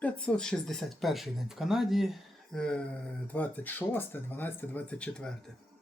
561 день в Канаді, е, 26, 12, 24.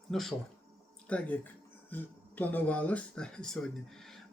Ну що, так як планувалось сьогодні,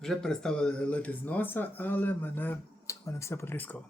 вже перестало лити з носа, але мене, мене все потріскало.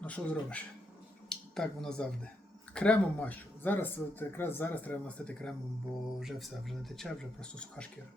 Ну що зробиш? Так воно завжди. Кремом мащу. Зараз, от якраз зараз треба мастити кремом, бо вже все, вже не тече, вже просто суха шкіра.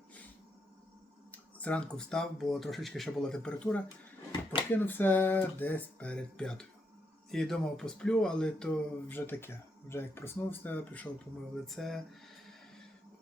Зранку встав, бо трошечки ще була температура. Покинувся десь перед п'ятою. І думав, посплю, але то вже таке. Вже як проснувся, прийшов, помив лице,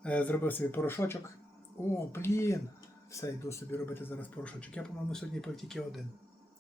е, зробив собі порошочок. О, блін! Все, йду собі робити зараз порошочок. Я, по-моєму, сьогодні пив тільки один.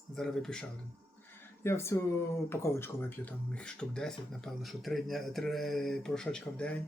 Зараз вип'ю ще один. Я всю упаковочку вип'ю, там їх штук 10, напевно, що 3, дня, 3 порошочка в день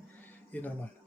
і нормально.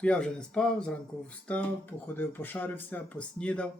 То я вже не спав, зранку встав, походив, пошарився, поснідав.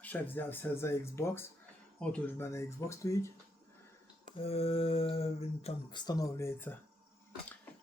Ще взявся за Xbox. От в мене Xbox стоїть. Е, він там встановлюється.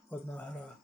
Одна гра.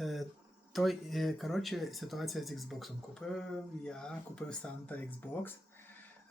Е, той, е, коротше, ситуація з Xbox. Купив я, купив Santa Xbox.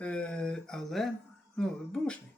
Е, але, ну, бушний.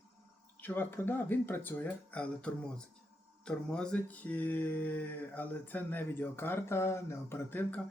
Чувак продав, він працює, але тормозить. Тормозить, але це не відеокарта, не оперативка.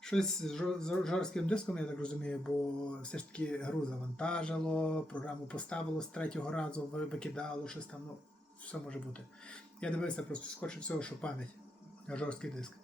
Щось з жорстким диском, я так розумію, бо все ж таки гру завантажило, програму поставило з третього разу, ви- викидало, щось там, ну, все може бути. Я дивився просто скорше всього, що пам'ять, жорсткий диск.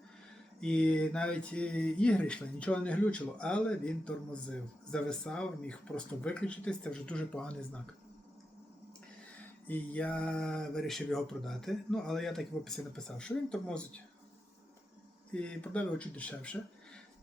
І навіть е, ігри йшли, нічого не глючило, але він тормозив, зависав, міг просто виключитись, це вже дуже поганий знак. І я вирішив його продати. Ну, але я так в описі написав, що він тормозить. І продав його чуть дешевше.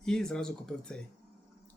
І зразу купив цей.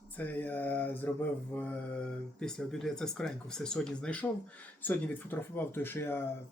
Це я зробив е, після обіду, я це скоренько все сьогодні знайшов. Сьогодні відфотографував той, що я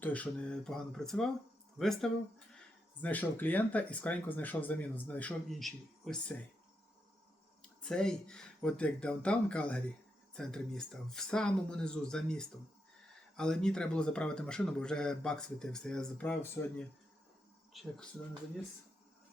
той, що непогано працював, виставив, знайшов клієнта і скоренько знайшов заміну, знайшов інший. Ось цей. Цей, от як даунтаун Калгарі, центр міста, в самому низу за містом. Але мені треба було заправити машину, бо вже бак світився. Я заправив сьогодні. Чек сюди не заніс.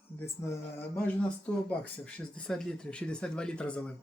Десь на майже на 100 баксів, 60 літрів, 62 літра залив.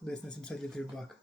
Десь на 70 літрів бак.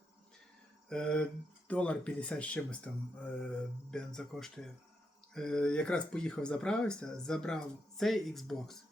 Е, долар 50 з чимось там е, бенза коштує. Е, якраз поїхав, заправився, забрав цей Xbox.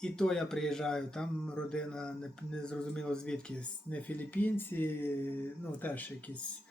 І то я приїжджаю, там родина не, не зрозуміло звідки, не філіппінці, ну теж якісь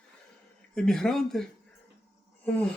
емігранти. Ох,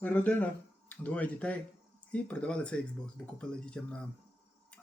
Родина, двоє дітей. І продавали цей Xbox, бо купили дітям на,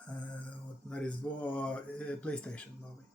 е, от, на Різдво е, PlayStation новий.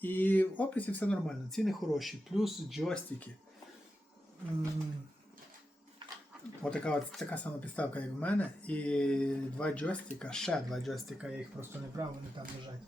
І в описі все нормально, ціни хороші, плюс джойстики. Отака от така сама підставка, як в мене. І два джойстика, ще два джойстика, я їх просто не брав, вони там лежать.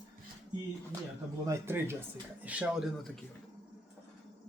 І ні, там було навіть три джойстика. І ще один отакий.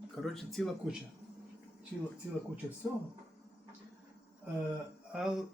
От. Коротше, ціла куча. Ціла, ціла куча всього. Е,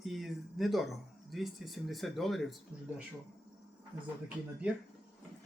і недорого. 270 доларів, це дуже дешево за такий набір.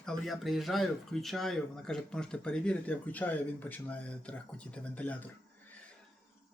Але я приїжджаю, включаю, вона каже, можете перевірити, я включаю, він починає трахкотіти вентилятор.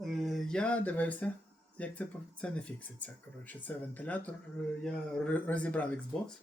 Е, я дивився, як це, це не фікситься. Коротше, це вентилятор. Е, Я розібрав Xbox,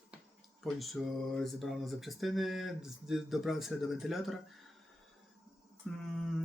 повністю розібрав на запчастини, добрався до вентилятора.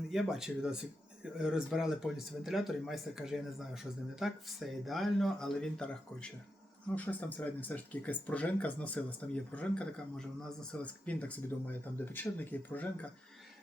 Я бачив відосик. Розбирали повністю вентилятор, і майстер каже, я не знаю, що з ним не так, все ідеально, але він тарахкоче. Ну, щось там середньо все ж таки якась пружинка зносилась. Там є пружинка така, може вона зносилась. Він так собі думає, там де підшипник є пружинка.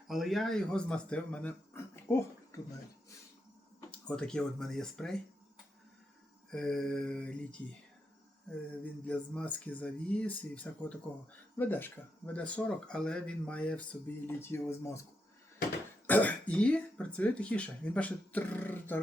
Але я його змастив. в мене. О, тут навіть. Отакий от в мене є спрей. Е, літій. Е, він для змазки завіс і всякого такого. ВДшка. ВД-40, але він має в собі літієву змазку. І працює тихіше. Він перше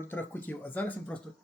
трахкотів, а зараз він просто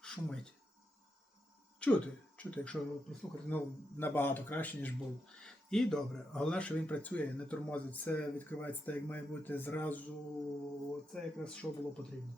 шумить. Чути, чути, якщо прослухати, ну набагато краще, ніж був. І добре. Головне, що він працює, не тормозить, все відкривається так, як має бути зразу. Це якраз що було потрібно.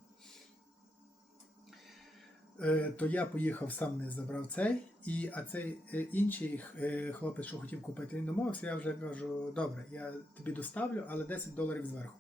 Е, то я поїхав сам не забрав цей, і, а цей е, інший е, хлопець, що хотів купити, він домовився, я вже кажу, добре, я тобі доставлю, але 10 доларів зверху.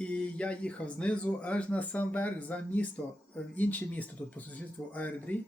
І я їхав знизу аж на сам верх за місто, в інше місто тут по сусідству Аердрі.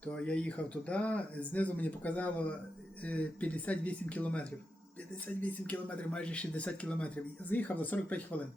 То я їхав туди, знизу мені показало е, 58 кілометрів. 58 км, майже 60 км. Заїхав за 45 хвилин.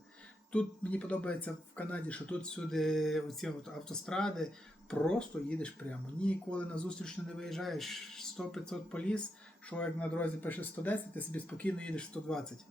Тут мені подобається в Канаді, що тут всюди оці автостради, просто їдеш прямо. Ніколи на зустрічну не виїжджаєш 100-500 по ліс, що як на дорозі пише 110, ти собі спокійно їдеш 120.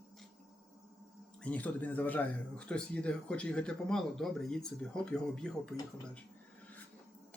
І ніхто тобі не заважає. Хтось їде, хоче їхати помало, добре, їдь собі, хоп, його об'їхав, поїхав далі.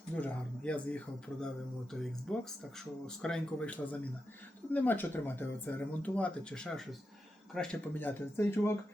Дуже гарно. Я заїхав, продав йому той Xbox, так що скоренько вийшла заміна. Тут нема що тримати, оце ремонтувати чи ще щось. Краще поміняти. Цей чувак.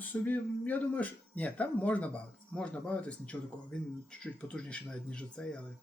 Собі, я думаю, що. Ні, там можна бавитись. Можна бавитись, нічого такого. Він чуть-чуть потужніший навіть, ніж оцей, але.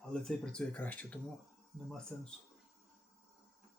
Але цей працює краще, тому нема сенсу.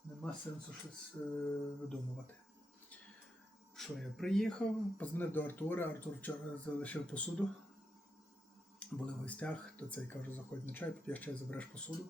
Нема сенсу щось е, видумувати. Що я приїхав, позвонив до Артура. Артур вчора залишив посуду. Були в гостях, то цей кажу, заходь на чай, поп'єш чай, забереш посуду.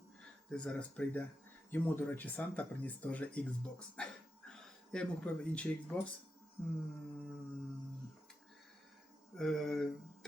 Десь зараз прийде. Йому, до речі, Санта приніс теж Xbox. Я йому купив інший Xbox.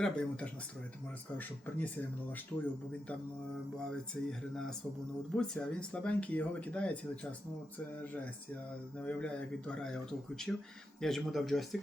Треба йому теж настроїти. Може скажу, що приніс я йому налаштую, бо він там е, бавиться ігри на своєму ноутбуці, а він слабенький, його викидає цілий час. Ну це жесть. Я не уявляю, як він то грає, включив. Я ж йому дав джойстик.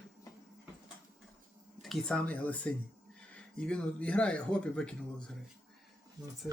Такий самий, але синій. І він і грає, гоп, і викинуло з гри. Ну це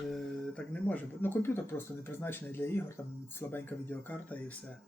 так не може бути. Ну комп'ютер просто не призначений для ігор, там слабенька відеокарта і все.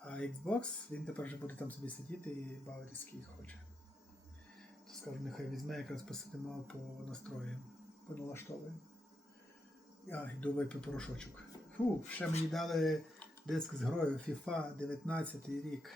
А Xbox, він тепер вже буде там собі сидіти і бавитись скільки хоче. Скажу, нехай візьме, якраз посидимо по настрою, по налаштовуємо. Я йду випив порошочок. Фу, ще мені дали диск з грою FIFA 19 рік.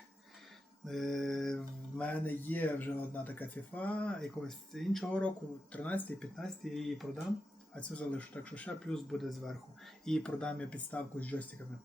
Е, в мене є вже одна така FIFA якогось іншого року, 13-15 я її продам, а цю залишу. Так що ще плюс буде зверху. І продам я підставку з джойстиками.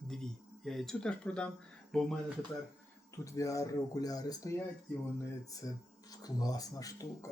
Дві. Я і цю теж продам, бо в мене тепер тут VR-окуляри стоять, і вони це класна штука.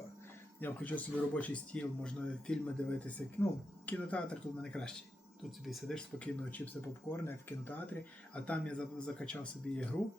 Я включив собі робочий стіл, можна фільми дивитися. Ну, кінотеатр тут в мене кращий. Тут собі сидиш спокійно, чіпси попкорн, як в кінотеатрі, а там я закачав собі ігру.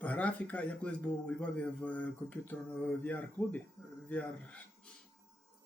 Графіка, я колись був у Львові в комп'ютерному VR-клубі. VR,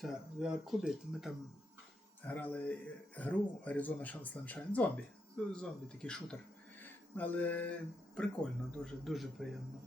та, VR-клубі, ми там грали гру Arizona Sunshine. Зомбі. Зомбі, такий шутер. Але прикольно, дуже, дуже приємно.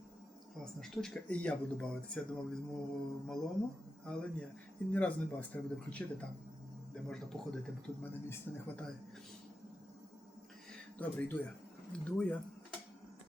Класна штучка. І я буду бавитися. Я думав, візьму малому, але ні. Він ні разу не бавився, треба буде включити там, де можна походити, бо тут в мене місця не вистачає. Добре, йду я. Йду я.